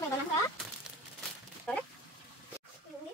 này còn làm nữa rồi đấy Dùng đi.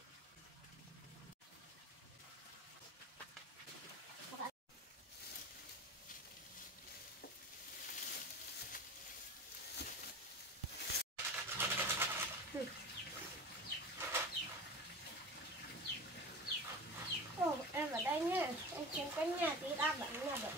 Ồ, em ở đây nha em trên căn nhà tí đa bẩn nhà bẩn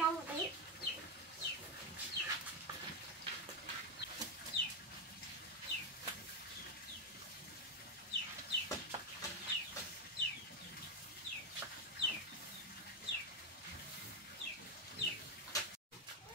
quá vào trong một tí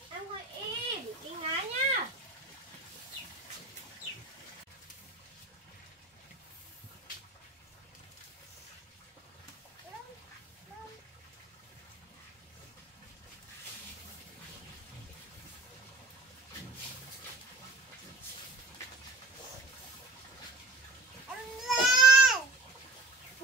em ngồi im đi ngã nha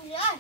Gì ơi?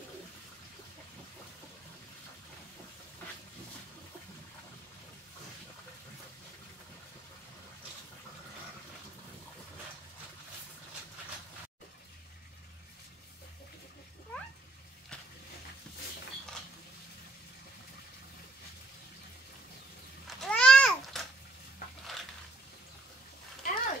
Ơi.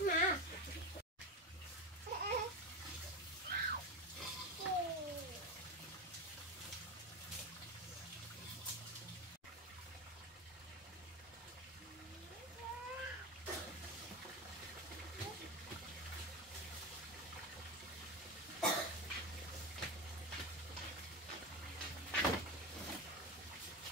Mà.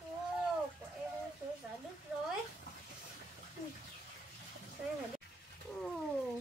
Ô, của em sữa giả đứt rồi. Đây là đi. Ồ.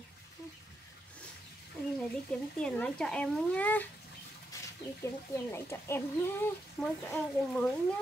Anh phải đi kiếm tiền lấy cho em ấy nhá. Đi kiếm tiền lấy cho em nhá. Mua cho em cái mới nhá.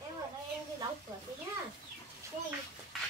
Em ở đây em đi đóng cửa đi nhá. Cái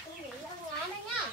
cái gì nó ngán đấy nhá.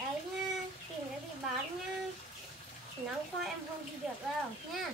ấy nha tìm cái gì bán nha. Nắng quá, em không đi được đâu, nha.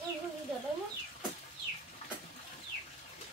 Em không đi được đâu nhá.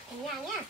Ở nhà nhá.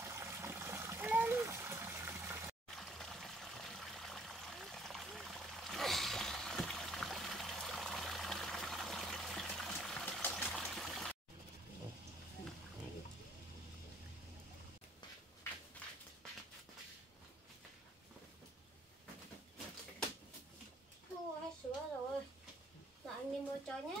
ini bocornya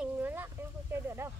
thành nữa lắm em không chơi được đâu.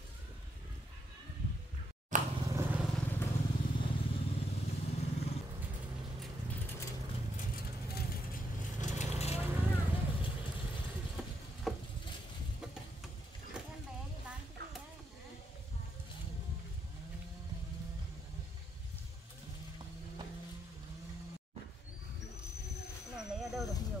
này lấy ở đâu được nhiều?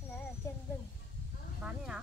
Cái này lấy ở trên rừng. Bán như nào.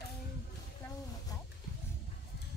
Ừ, năm một cái.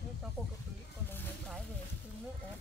Như cho cô cái túi cô lấy mấy cái về tương nước uống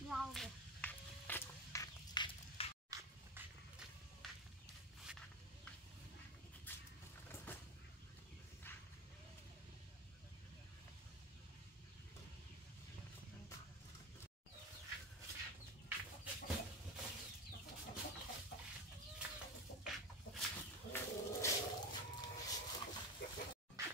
喵的。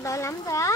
đợi lắm rồi á.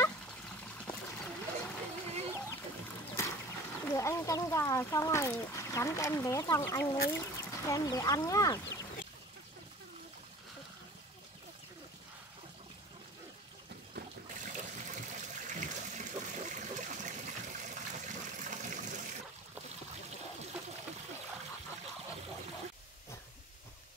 Giờ anh canh gà xong rồi cắm cho em bé xong, anh mới cho em bé ăn nhá.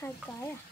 Ừ, lại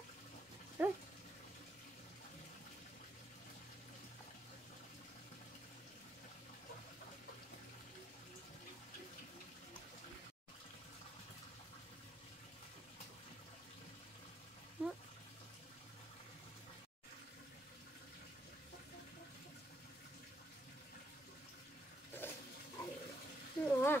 nữa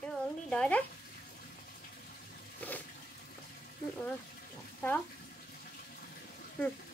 Cái uống đi đợi đấy. Nữa Đó Ừ. ừ. ừ.